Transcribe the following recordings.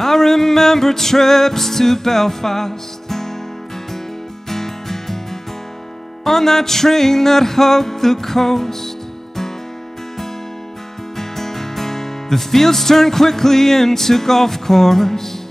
I remember trips to Belfast on that train that hugged the coast. The fields turned quickly into golf course.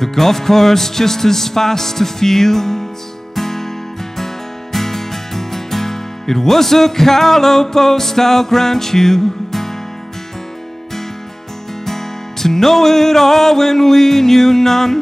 The golf course just as fast to fields. It was a callow boast, I'll grant you. To know it all when we knew none.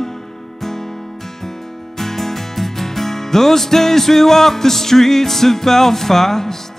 Those days we walked the streets of Belfast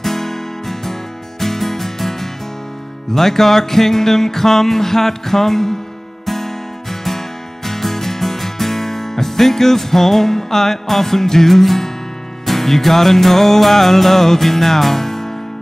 like our kingdom come had come. I think of home, I often do. You gotta know I love you now.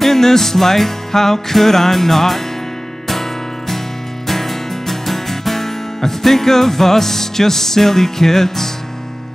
In this light, how could I not? I think of us, just silly kids.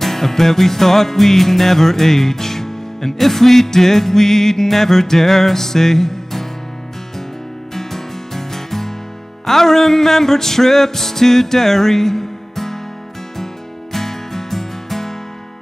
I bet we thought we'd never age. And if we did, we'd never dare say. I remember trips to Derry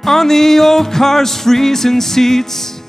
on the old car's freezing seats.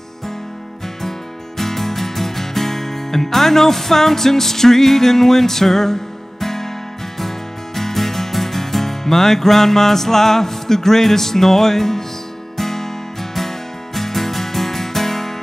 And I know Fountain Street in winter. My grandma's laugh, the greatest noise.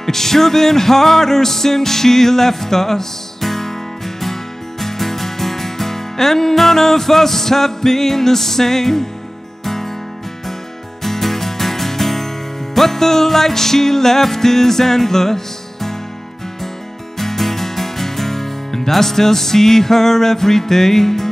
It's sure been harder since she left us. And none of us have been the same. But the light she left is endless. And I still see her every day.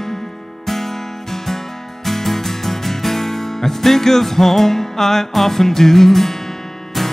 I think of home, I often do.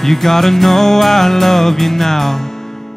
You gotta know I love you now.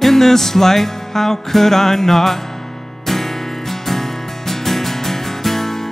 In this light, how could I not?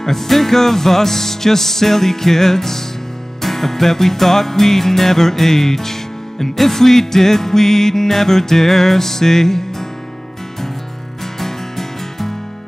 I think of us, just silly kids. I bet we thought we'd never age. And if we did, we'd never dare say.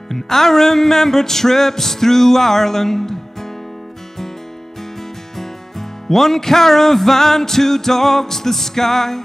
And I remember trips through Ireland. One caravan, two dogs, the sky.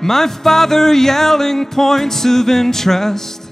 My father yelling points of interest.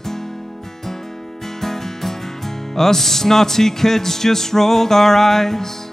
Us snotty kids just rolled our eyes.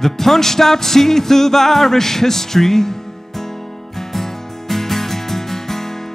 The punched out teeth of Irish history.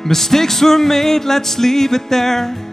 Mistakes were made, let's leave it there.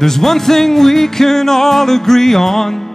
There's one thing we can all agree on.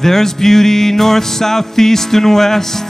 There's beauty north, south, east, and west.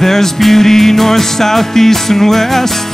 There's beauty north, south, east, and west.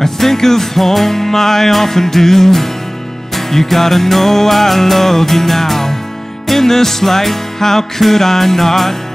I think of home, I often do. You gotta know I love you now. In this light, how could I not?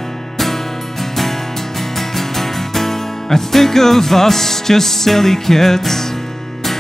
I think of us, just silly kids.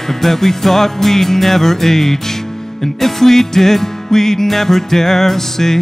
I bet we thought we'd never age. And if we did, we'd never dare say.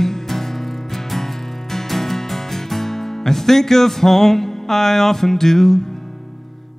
I think of home, I often do.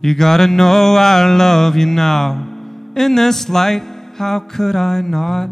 You gotta know I love you now. In this light, how could I not?